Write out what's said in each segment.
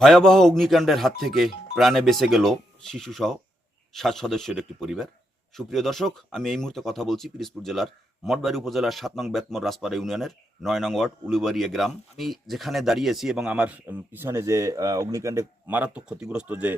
ভয়াবহ অগ্নিকাণ্ডের হাত থেকে প্রাণে বেঁচে গেল শিশুসহ সাত সদস্যের একটি পরিবার। সুপ্রিয় দর্শক, আমি এই মুহূর্তে কথা বলছি পিরিজপুর জেলার মঠবাড়ি উপজেলার সাত নং বেতমর রাজপাড়া ইউনিয়নের নয় নং ওয়ার্ড উলুবাড়িয়া গ্রাম। আমি যেখানে দাঁড়িয়েছি এবং আমার পিছনে যে অগ্নিকাণ্ডে মারাত্মক ক্ষতিগ্রস্ত যে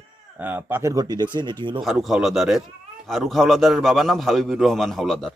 পাকের ঘরটি দেখছেন, এটি হলো ফারুক হাওলাদারের ফারুক হাওলাদারের বাবার নাম হাবিবুর রহমান হাওলাদার।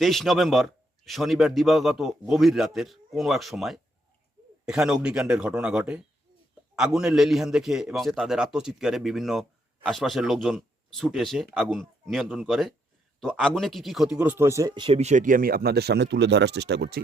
তেইশ নভেম্বর, শনিবার দিবাগত গভীর রাতের কোনো এক সময় এখানে অগ্নিকাণ্ডের ঘটনা ঘটে। আগুনের লেলিহান দেখে এবং তাদের আত্মচিৎকারে বিভিন্ন আশপাশের লোকজন ছুটে এসে আগুন নিয়ন্ত্রণ করে। তো আগুনে কি কি ক্ষতিগ্রস্ত হয়েছে সে বিষয়টি আমি আপনাদের সামনে তুলে ধরার চেষ্টা করছি।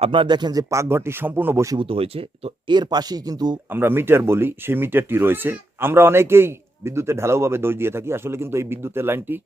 আপনারা দেখেন যে পাকঘরটি সম্পূর্ণ বশীভূত হয়েছে। তো এর পাশেই কিন্তু আমরা মিটার বলি সেই মিটারটি রয়েছে। আমরা অনেকেই বিদ্যুতের ঢালাওভাবে দোষ দিয়ে থাকি। আসলে কিন্তু এই বিদ্যুতের লাইনটি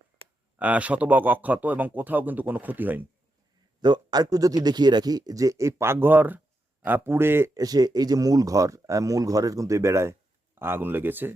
শতভাগ অক্ষত এবং কোথাও কিন্তু কোনো ক্ষতি হয়নি। তো আরেকটু যদি দেখিয়ে রাখি যে এই পাকঘর পুড়ে এসে এই যে মূল ঘর মূল ঘরের কিন্তু এই বেড়ায় আগুন লেগেছে।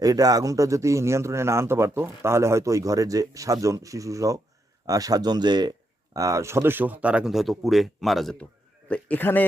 এটা আগুনটা যদি নিয়ন্ত্রণে না আনতে পারতো, তাহলে হয়তো ওই ঘরের যে সাতজন শিশু সহ সাতজন যে সদস্য, তারা কিন্তু হয়তো পুড়ে মারা যেত। তো এখানে,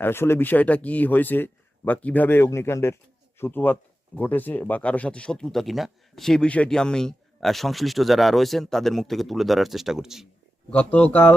আসলে বিষয়টা কি হয়েছে বা কীভাবে অগ্নিকাণ্ডের সূত্রপাত ঘটেছে বা কারোর সাথে শত্রুতা কিনা, সেই বিষয়টি আমি সংশ্লিষ্ট যারা রয়েছেন, তাদের মুখ থেকে তুলে ধরার চেষ্টা করছি। গতকাল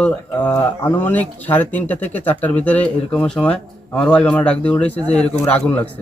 আনুমানিক সাড়ে তিনটা থেকে চারটার ভিতরে এরকম সময় আমার ওয়াইফ আমার ডাক দিয়ে উঠেছে যে এরকম আগুন লাগছে।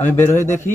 আমি বের হয়ে দেখি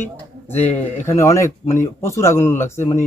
যে এখানে অনেক মানে প্রচুর আগুন লাগছে মানে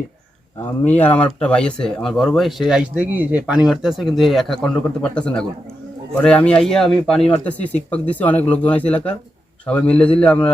আমি আর আমার একটা ভাই আছে, আমার বড় ভাই, সে আইস দেখি যে পানি মারতে আছে কিন্তু একা কন্ট্রোল করতে পারতেছে না আগুন। পরে আমি আইয়া আমি পানি মারতেছি সিকপাক দিছি, অনেক লোকজন আছে এলাকার, সবাই মিলে দিলে আমরা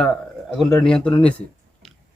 আগুনটা নিয়ন্ত্রণে নিয়েছি।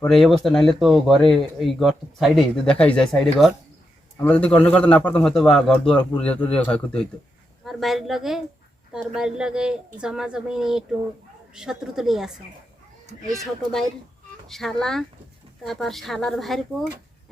পরে এই অবস্থা নাইলে তো ঘরে এই ঘর সাইডেই দেখাই যায় সাইডে ঘর। আমরা যদি কন্ট্রোল করতে না পারতাম, হয়তো বা ঘর দুয়ার পুরো টুরিয়ে ক্ষয়ক্ষতি হইতো। আমার বাড়ির লগে, তার বাড়ির লগে জমা জমি নিয়ে একটু শত্রু তুলি আছে। এই ছোট ভাইয়ের শালা, তারপর শালার ভাইরকো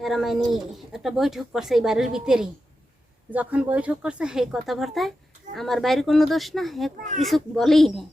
এরা মানে একটা বৈঠক করছে এই বাড়ির ভিতরেই। যখন বৈঠক করছে, সেই কথা ভর্তায় আমার বাড়ির কোনো দোষ না হে কিছু বলেই নেই।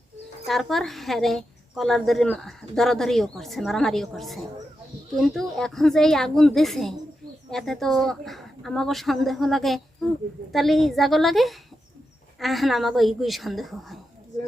তারপর হ্যারে কলার ধরে দরাদরিও করছে, মারামারিও করছে। কিন্তু এখন যে এই আগুন দিছে, এতে তো আমাকে সন্দেহ লাগে। তাহলে যাগো লাগে এখন আমাকে এগুই সন্দেহ হয়।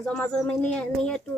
জমা জমি নিয়ে নিয়ে একটু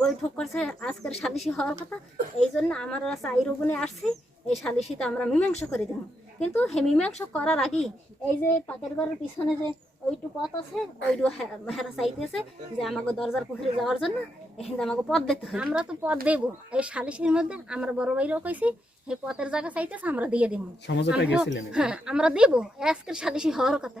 বৈঠক করছে, আজকের সালিশি হওয়ার কথা। এই জন্য আমার চাই রগুনে আসছি, এই সালিশিতে আমরা মীমাংসা করে দেব। কিন্তু হে মীমাংসা করার আগেই এই যে পাকের ঘরের পিছনে যে ওইটু পথ আছে ওইটু হেরা চাইতেছে যে আমাকে দরজার পুকুরে যাওয়ার জন্য এখানে আমাকে পথ দিতে হবে আমরা তো পথ দেবো। এই সালিশির মধ্যে আমরা বড় ভাইরাও কইছি এই পথের জায়গা চাইতেছে আমরা দিয়ে দিব আমরা- হ্যাঁ আমরা দেব। আজকের সালিশি হওয়ার কথা।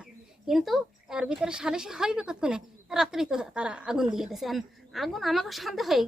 কিন্তু এর ভিতরে সালিশি হইবে কতক্ষণে? রাত্রি তো তারা আগুন দিয়ে দিয়েছে আগুন আমাকে সন্দেহ হয়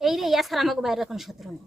এই রে এছাড়া আমাকে বাইরে কোনো শত্রু নেই।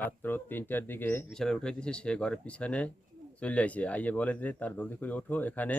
রাত্র তিনটার দিকে বিশালে উঠে দিয়েছে সে ঘরের পিছনে চলে আসে। আইয়ে বলে যে তার জলদি করে ওঠো এখানে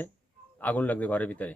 আগুন লাগছে ঘরের ভিতরে।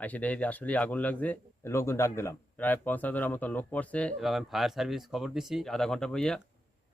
আইসে দেখি যে আসলেই আগুন লাগছে, লোকজন ডাক দিলাম। প্রায় পঞ্চাশ জনের মতো লোক পড়ছে এবং আমি ফায়ার সার্ভিস খবর দিছি, আধা ঘণ্টা বইয়া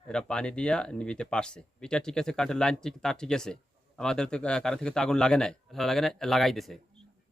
এরা পানি দিয়া নিবিতে পারছে। বিটা ঠিক আছে কারেন্টের লাইন ঠিক, তার ঠিক আছে। আমাদের তো কারেন্ট থেকে তো আগুন লাগে নাই লাগে না লাগাই দিছে।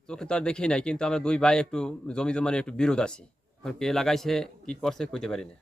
চোখে তো আর দেখি নাই, কিন্তু আমরা দুই ভাই একটু জমি জমানে একটু বিরোধ আছি। এখন কে লাগাইছে, কি করছে কইতে পারি না।